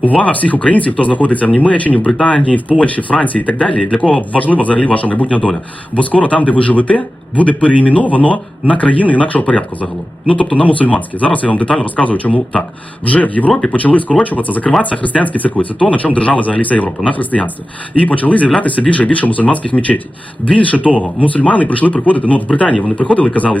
Увага всіх українців, хто знаходиться в Німеччині, в Британії, в Польщі, Франції і так далі, для кого важлива взагалі ваша майбутня доля. Бо скоро там, де ви живете, буде переіменовано на країни інакшого порядку загалом. Ну тобто на мусульманські. Зараз я вам детально розказую, чому так. Вже в Європі почали скорочуватися, закриватися християнські церкви. Це то, на чому держала взагалі вся Європа, на християнстві. І почали з'являтися більше і більше мусульманських мечетей. Більше того, мусульмани прийшли приходити. Ну от в Британії вони приходили і казали: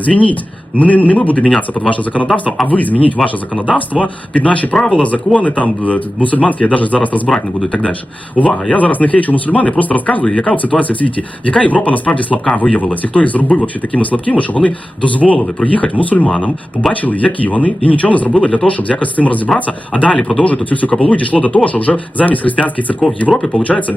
звініть, ми не, не ми будемо мінятися під ваше законодавство, а ви змініть ваше законодавство під наші правила, закони там е, мусульманські, я навіть зараз розбирати не буду і так далі. Увага! Я зараз не хейчу мусульман, я просто розказую, яка от ситуація в світі, яка Європа насправді слабка виявилась, і хто їх зробив вообще такими слабкими, що вони дозволили проїхати мусульманам, побачили, які вони, і нічого не зробили для того, щоб якось з цим розібратися, а далі продовжити цю всю кабалу і дійшло до того, що вже замість християнських церков в Європі виходить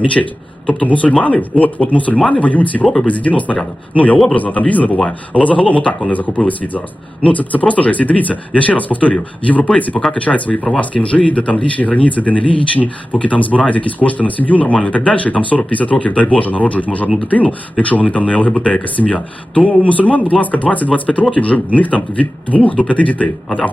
мечеті. Тобто мусульмани, от, от мусульмани воюють з Європи без єдиного снаряда. Ну я образно, там різне буває, але загалом отак вони захопили світ зараз. Ну це, це просто жесть. І дивіться, я ще раз повторюю: європейці, поки качають свої права з ким жити, там лічні границі, де не лічні, поки там збирають якісь кошти на сім'ю нормально і так далі, і там 40-50 років, дай Боже, народжують може одну дитину, якщо вони там не ЛГБТ якась сім'я, то у мусульман, будь ласка, 20-25 років вже в них там від 2 до 5 дітей, а в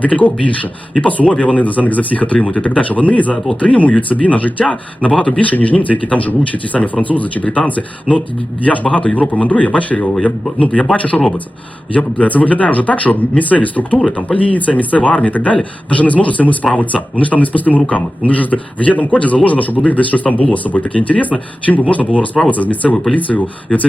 декількох більше. І пособія вони за них за всіх отримують і так далі. Вони за отримують собі на життя набагато більше, ніж німці, які там живуть, чи ті самі французи, чи британці. Ну я ж багато Європи мандрую, я бачу, я ну я бачу, що робиться. Я це виглядає вже так, що місцеві структури, там поліція, місцева армія і так далі, навіть не зможуть з цим справитися. Вони ж там не з пустими руками. Вони ж в єдному коді заложено, щоб у них десь щось там було з собою таке інтересне, чим би можна було розправитися з місцевою поліцією, і оце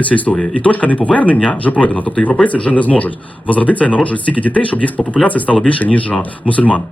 вся історія. І точка неповернення вже пройдена. Тобто європейці вже не зможуть возродитися і народжувати стільки дітей, щоб їх по популяції стало більше ніж мусульман.